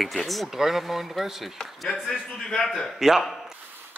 anspringt jetzt. Oh, 339. Jetzt siehst du die Werte. Ja,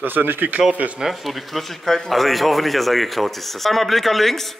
Dass er nicht geklaut ist, ne? So die Flüssigkeiten. also ich hoffe nicht, dass er geklaut ist. Das, Einmal Blicker links.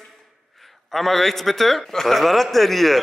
Einmal rechts bitte. was war das denn hier?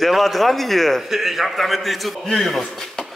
Der war dran hier. Ich hab damit nichts zu tun. Hier, Jonas.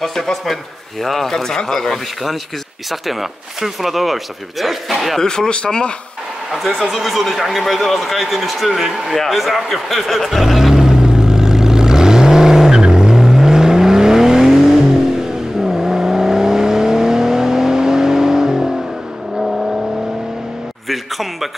Hast ja fast mein... Ja, habe ganze ich, Hand da rein. hab ich gar nicht gesehen. Ich sag dir mal, 500 Euro habe ich dafür bezahlt. Ja. Ölverlust haben wir. Also er ist ja sowieso nicht angemeldet, also kann ich den nicht stilllegen. Ja. Der ist ja abgemeldet.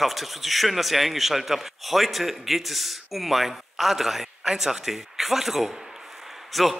Willkommen bei Kfz. Schön, dass ihr eingeschaltet habt. Heute geht es um mein A3 1.8D Quattro. So,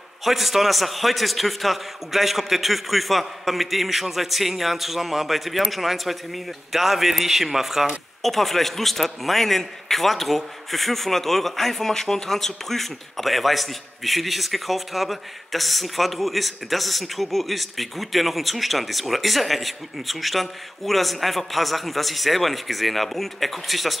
heute ist Donnerstag, heute ist TÜV-Tag und gleich kommt der TÜV-Prüfer, mit dem ich schon seit zehn Jahren zusammenarbeite. Wir haben schon ein, zwei Termine. Da werde ich ihn mal fragen, er vielleicht Lust hat, meinen Quattro für 500 Euro einfach mal spontan zu prüfen. Aber er weiß nicht, wie viel ich es gekauft habe, dass es ein Quattro ist, dass es ein Turbo ist, wie gut der noch im Zustand ist. Oder ist er eigentlich gut im Zustand? Oder sind einfach ein paar Sachen, was ich selber nicht gesehen habe. Und er guckt sich das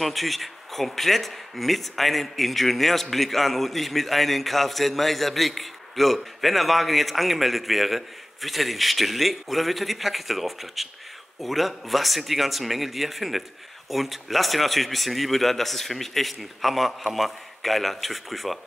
natürlich komplett mit einem Ingenieursblick an und nicht mit einem Kfz-Meisterblick. So, wenn der Wagen jetzt angemeldet wäre, wird er den stilllegen oder wird er die Plakette draufklatschen? Oder was sind die ganzen Mängel, die er findet? Und lasst dir natürlich ein bisschen Liebe da, das ist für mich echt ein hammer, hammer geiler TÜV-Prüfer.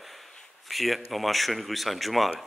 Hier nochmal schöne Grüße an Jumal.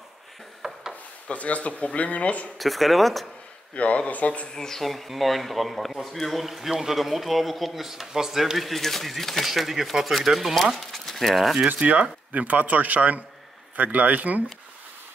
Das erste Problem, Jonas. TÜV-relevant? Ja, das solltest du schon neun dran machen. Was wir hier unter der Motorhaube gucken, ist, was sehr wichtig ist, die 17-stellige Fahrzeugidentnummer. Ja. Hier ist die ja. Den Fahrzeugschein vergleichen,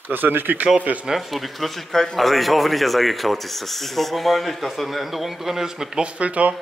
dass er nicht geklaut ist, ne? So die Flüssigkeiten. Also ich hoffe nicht, dass er geklaut ist. Das Ich hoffe mal nicht, dass da eine Änderung drin ist mit Luftfilter.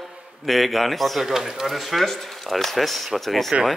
Nee, gar nichts. Hat er gar nicht. Alles fest. Alles fest, Batterie ist Okay. neu.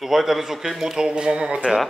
Soweit alles okay. Motorhaube machen wir mal zu. Ja.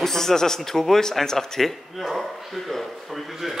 Wusstest du, dass das ein Turbo ist? 1.8T? Ja, steht da. Habe ich gesehen.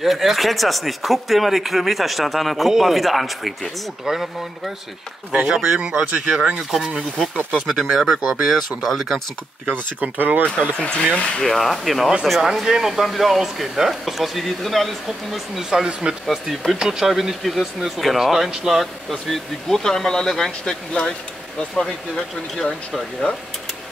Ja, Du kennst das nicht. Guck dir mal den Kilometerstand an und guck Oh. mal, wie der anspringt jetzt. Oh, 339. Ich habe eben, als ich hier reingekommen bin, geguckt, ob das mit dem Airbag, OBS und alle ganzen, die ganzen Kontrollleuchten alle funktionieren. Ja, genau. Wir müssen Das hier angehen und dann wieder ausgehen, ne? Das, was wir hier drin alles gucken müssen, ist alles mit, dass die Windschutzscheibe nicht gerissen ist oder Genau. ein Steinschlag, dass wir die Gurte einmal alle reinstecken gleich. Das mache ich direkt, wenn ich hier einsteige, ja?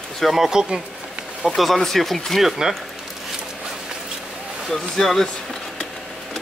Dass wir mal gucken, ob das alles hier funktioniert, ne? Das ist hier alles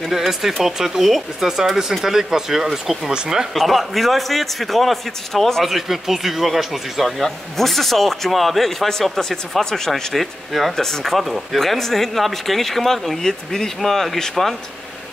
in der STVZO, ist das da alles hinterlegt, was wir alles gucken müssen, ne? Das Aber wie läuft der jetzt für 340.000? also ich bin positiv überrascht, muss ich sagen, ja. Wusstest du auch, Jumabe, ich weiß nicht, ob das jetzt im Fahrzeugschein steht, Ja. das ist ein Quattro. Ja. Bremsen hinten habe ich gängig gemacht und jetzt bin ich mal gespannt,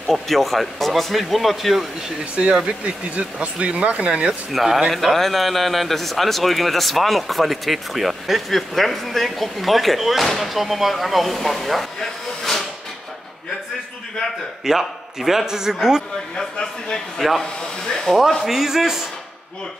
ob die auch halten. Aber was mich wundert hier, ich, ich sehe ja wirklich diese, hast du die im Nachhinein jetzt? Nein, Lenkrad? nein, nein, nein, nein, das ist alles original. Das war noch Qualität früher. Nicht, wir bremsen den, gucken Okay. nicht durch und dann schauen wir mal einmal hoch machen, ja? Jetzt, guck dir das. jetzt siehst du die Werte. Ja, die Werte sind gut. Ja. Und wie ist es? Gut.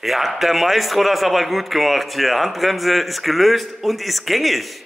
Ja, der Maestro das aber gut gemacht hier. Handbremse ist gelöst und ist gängig.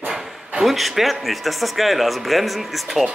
Und sperrt nicht. Das ist das Geile. Also Bremsen ist top.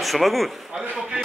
Ist schon mal gut. Alles okay.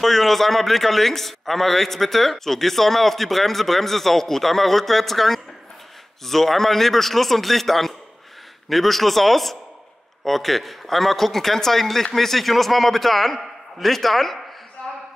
So, Jonas, einmal Blicker links, einmal rechts bitte. So, gehst du einmal auf die Bremse, Bremse ist auch gut. Einmal Rückwärtsgang. So, einmal Nebelschluss und Licht an. Nebelschluss aus. Okay. Einmal gucken, Kennzeichenlichtmäßig. Jonas, mach mal bitte an. Licht an.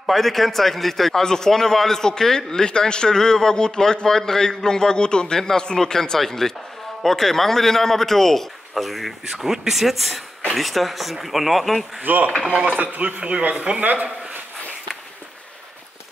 Beide Kennzeichenlichter. Also vorne war alles okay, Lichteinstellhöhe war gut, Leuchtweitenregelung war gut und hinten hast du nur Kennzeichenlicht. Okay, machen wir den einmal bitte hoch. Also ist gut bis jetzt. Lichter sind in Ordnung. So, guck mal, was der Trübel drüber gefunden hat.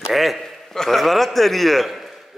Hä? Was war das denn hier?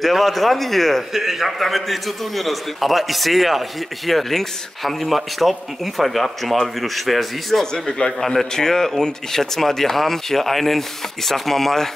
Der war dran hier. Ich habe damit nichts zu tun, Jonas. Aber ich sehe ja, hier, hier links haben die mal, ich glaube, einen Unfall gehabt, Jumal, wie du schwer siehst. Ja, sehen wir gleich mal. an der Tür und ich schätze mal, die haben hier einen, ich sag mal mal,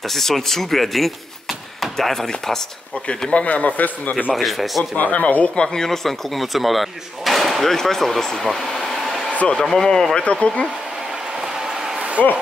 das ist so ein Zubehör-Ding, der einfach nicht passt. Okay, den machen wir einmal fest und dann Den ist okay. ich fest, Und mal einmal hoch machen, Jonas, dann gucken wir uns den mal an. Ja, ich weiß doch, dass du es machst. So, dann wollen wir mal weiter gucken. Oh,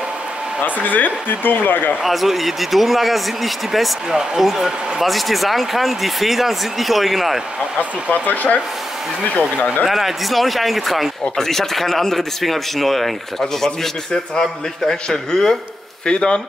hast du gesehen? Die Domlager. Also die Domlager sind nicht die besten. Ja, und, und äh, was ich dir sagen kann, die Federn sind nicht original. Hast du Fahrzeugschein? Die sind nicht original, ne? Nein, nein, die sind auch nicht eingetragen. Okay. Also ich hatte keine andere, deswegen habe ich die neue reingeklatscht. Also Die was wir nicht, bis jetzt haben, Lichteinstellhöhe, Federn,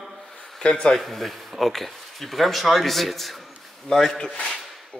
Kennzeichenlicht. Okay, Die Bremsscheiben bis sind jetzt. leicht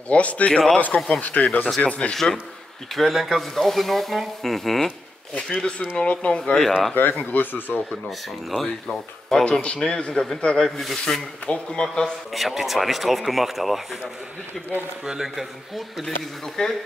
rostig, Genau. aber das kommt vom Stehen. Das, Das ist jetzt nicht schlimm. Die Querlenker sind auch in Ordnung. Profil ist in Ordnung. Reifen, Ja. Reifengröße ist auch in Ordnung. Sehe ich laut. Hat schon Schnee, sind ja Winterreifen, die du schön drauf gemacht hast. Ich habe die zwar nicht drauf gemacht, aber Federn sind nicht gebrochen, Querlenker sind gut, Belege sind okay.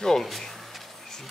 Ja,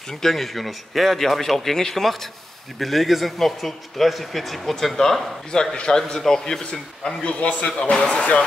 sind gängig, Yunus. Ja, ja, die habe ich auch gängig gemacht. Die Belege sind noch zu 30, 40 Prozent da. Wie gesagt, die Scheiben sind auch hier ein bisschen angerostet, aber das ist ja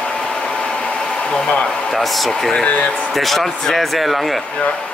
normal. Das ist okay. Der stand sehr, sehr lange. Ja.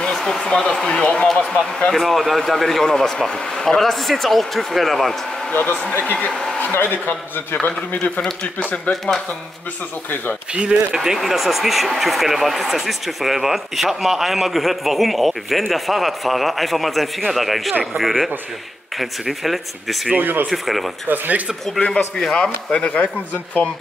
Jonas, guckst du mal, dass du hier auch mal was machen kannst? Genau, da, da werde ich auch noch was machen. Aber das ist jetzt auch TÜV-relevant. Ja, das sind eckige Schneidekanten sind hier. Wenn du mir die vernünftig ein bisschen wegmachst, dann müsste es okay sein. Viele denken, dass das nicht TÜV-relevant ist. Das ist TÜV-relevant. Ich habe mal einmal gehört, warum auch. Wenn der Fahrradfahrer einfach mal seinen Finger da reinstecken doch würde, passieren. Kannst du den verletzen. Deswegen So, Jonas. TÜV-relevant. Das nächste Problem, was wir haben, deine Reifen sind vom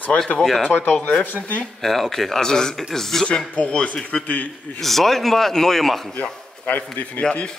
zweite Woche Ja. 2011 sind die. Ja, okay. Also Ein bisschen porös. Ich würde die, ich, sollten wir neue machen. ja, Reifen definitiv.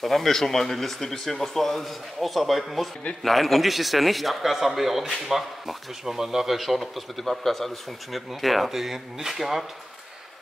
Dann haben wir schon mal eine Liste, bisschen, was du alles ausarbeiten musst. Nicht? Nein, undicht ist er nicht. Die Abgas haben wir ja auch nicht gemacht. Macht. Müssen wir mal nachher schauen, ob das mit dem Abgas alles funktioniert. Ja. hat er hier hinten nicht gehabt.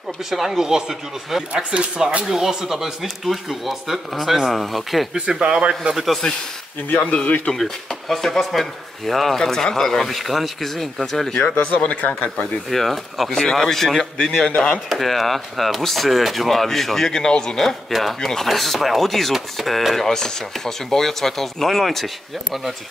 Ein bisschen angerostet, Jonas. Ne? Die Achse ist zwar angerostet, aber ist nicht durchgerostet. Das heißt, Ah, okay. ein bisschen bearbeiten, damit das nicht in die andere Richtung geht. Hast ja fast mein Ja, habe ganze ich, Hand da hab, rein. hab ich gar nicht gesehen, ganz ehrlich. Ja, das ist aber eine Krankheit bei denen. Ja, auch Deswegen habe habe ich den, hier- den hier in der Hand. Ja, wusste Hier, schon. hier genauso, ne? Ja, Jonas. aber das ist bei Audi so äh, ja, es ist ja fast für ein Baujahr 2000. 99. Ja, 99.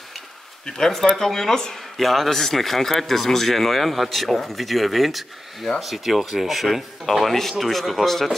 Die Bremsleitung, Jonas? Ja, das ist eine Krankheit, das muss ich erneuern, hatte ich auch im Video erwähnt. Ja. Sieht ihr auch sehr schön, aber nicht durchgerostet.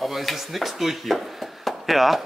aber es ist nichts durch hier. Ja,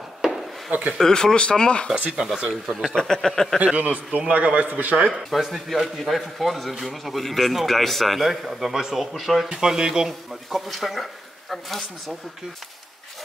Okay. Ölverlust haben wir. Da sieht man, dass er Ölverlust hat. Jonas, Domlager, weißt du Bescheid? Ich weiß nicht, wie alt die Reifen vorne sind, Jonas, aber die, werden müssen auch gleich sein. Gleich, Ah, dann weißt du auch Bescheid. Die Verlegung. Mal die Koppelstange anfassen, ist auch okay.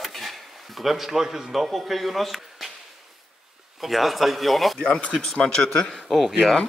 okay. Die Bremsschläuche sind auch okay, Jonas. Kommst Ja. das zeige ich dir auch noch. Die Antriebsmanschette. Oh, ja.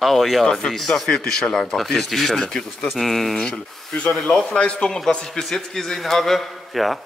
Oh ja, Da, ist, da fehlt die Schelle einfach. Da die fehlt ist, die die ist Schelle. Mhm. nicht gerissen. Das ist die Schelle. Für seine Laufleistung und was ich bis jetzt gesehen habe, ja.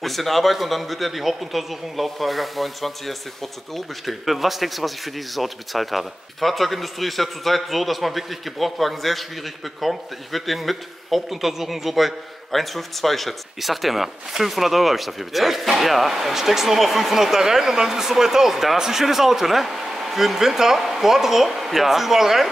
bisschen Arbeit und dann wird er die Hauptuntersuchung laut 29 StVZO bestehen. Was denkst du, was ich für dieses Auto bezahlt habe? Die Fahrzeugindustrie ist ja zurzeit so, dass man wirklich Gebrauchtwagen sehr schwierig bekommt. Ich würde den mit Hauptuntersuchung so bei 1,52 schätzen. Ich sag dir immer, 500 Euro habe ich dafür bezahlt. Echt? Ja. Dann steckst du nochmal 500 da rein und dann bist du bei 1000. Dann hast du ein schönes Auto, ne? Für den Winter, Quattro, Ja. kommst du überall rein,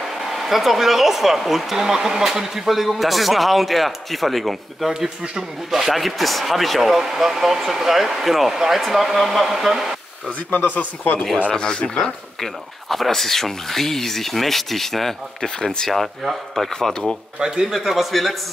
kannst auch wieder rausfahren. Und mal gucken, was für eine Tieferlegung Das ist eine H&R Tieferlegung. Da gibt es bestimmt einen guten Abstand. Da gibt es, habe ich auch. nach Option 3 Genau. eine Einzelabnahme machen können. Da sieht man, dass das ein Quattro ist. Ja, dann das halt ist ne? super. Genau. Aber das ist schon riesig mächtig, ne? Differential Ja. bei Quattro. Bei dem Wetter, was wir letzte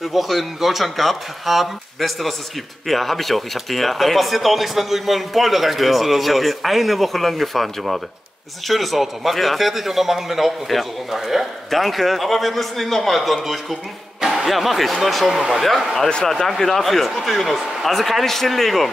Woche in Deutschland gehabt haben, beste, was es gibt. Ja, habe ich auch. Ich habe den ja, Da ein, passiert auch nichts, wenn du irgendwann einen Boiler reinkriegst oder ich hab so. den eine Woche lang gefahren, Jumabe. Das ist ein schönes Auto. Mach Ja. den fertig und dann machen wir eine Hauptuntersuchung nachher. Danke. Aber wir müssen ihn nochmal dann durchgucken Ja, mache ich. und dann schauen wir mal, ja? Alles klar, danke dafür. Alles Gute, Jonas. Also keine Stilllegung.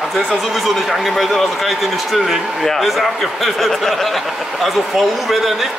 Also er ist ja sowieso nicht angemeldet, also kann ich den nicht stilllegen. Ja. Der ist ja abgemeldet. also VU wäre der nicht,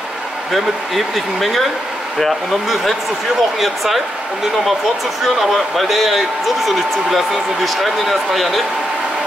wäre mit erheblichen Mängeln. Ja. Und dann hättest du vier Wochen jetzt Zeit, um den nochmal vorzuführen, aber weil der ja sowieso nicht zugelassen ist und wir schreiben den erstmal ja nicht,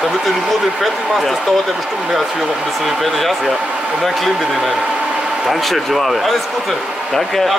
damit du in Ruhe den fertig machst, Ja. das dauert ja bestimmt mehr als vier Wochen, bis du den fertig hast. Ja. Und dann kleben wir den ein. Dankeschön, Jumabe. Alles Gute. Danke.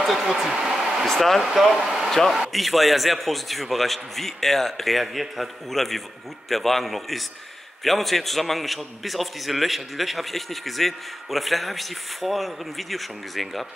Bis dann. Ciao. Ciao. Ich war ja sehr positiv überrascht, wie er reagiert hat oder wie gut der Wagen noch ist. Wir haben uns hier zusammen angeschaut, bis auf diese Löcher. Die Löcher habe ich echt nicht gesehen. Oder vielleicht habe ich die vor dem Video schon gesehen gehabt.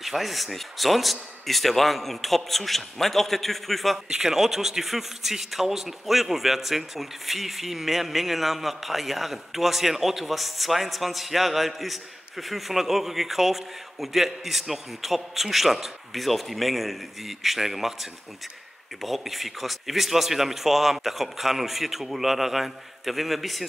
Ich weiß es nicht. Sonst ist der Wagen in Top-Zustand. Meint auch der TÜV-Prüfer. Ich kenne Autos, die 50.000 Euro wert sind und viel, viel mehr Mängel haben nach ein paar Jahren. Du hast hier ein Auto, was 22 Jahre alt ist, für 500 Euro gekauft und der ist noch in Top-Zustand. Bis auf die Mängel, die schnell gemacht sind und überhaupt nicht viel kosten. Ihr wisst, was wir damit vorhaben. Da kommt ein K04 Turbolader rein. Da werden wir ein bisschen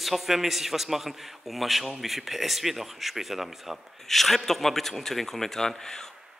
softwaremäßig was machen und mal schauen, wie viel PS wir noch später damit haben. Schreibt doch mal bitte unter den Kommentaren,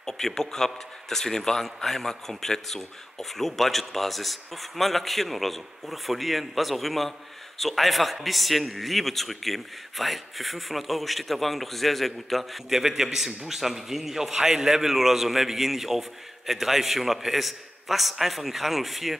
ob ihr Bock habt, dass wir den Wagen einmal komplett so auf Low-Budget-Basis mal lackieren oder so. Oder folieren, was auch immer. So einfach ein bisschen Liebe zurückgeben, weil für 500 Euro steht der Wagen doch sehr, sehr gut da. Der wird ja ein bisschen Boost haben. Wir gehen nicht auf High Level oder so, ne? wir gehen nicht auf äh, 300, 400 PS. Was einfach ein K04,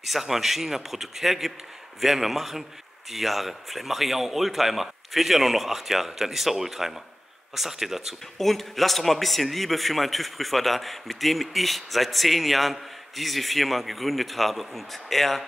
ich sag mal, ein China-Produkt hergibt, werden wir machen. Die Jahre. Vielleicht mache ich ja auch einen Oldtimer. Fehlt ja nur noch acht Jahre, dann ist er Oldtimer. Was sagt ihr dazu? Und lasst doch mal ein bisschen Liebe für meinen TÜV-Prüfer da, mit dem ich seit zehn Jahren diese Firma gegründet habe und er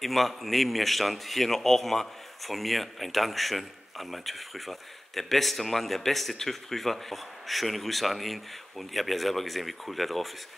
immer neben mir stand. Hier noch auch mal von mir ein Dankeschön an meinen TÜV-Prüfer. Der beste Mann, der beste TÜV-Prüfer. Auch schöne Grüße an ihn und ihr habt ja selber gesehen, wie cool der drauf ist.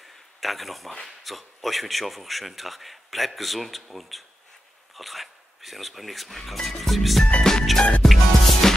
Danke nochmal. So, euch wünsche ich auch einen schönen Tag. Bleibt gesund und haut rein. Wir sehen uns beim nächsten Mal. Bis dann. Ciao.